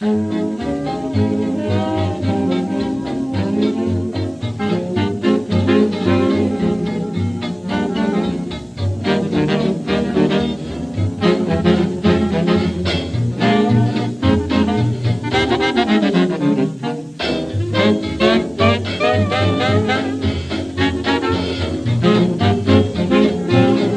Mm-hmm.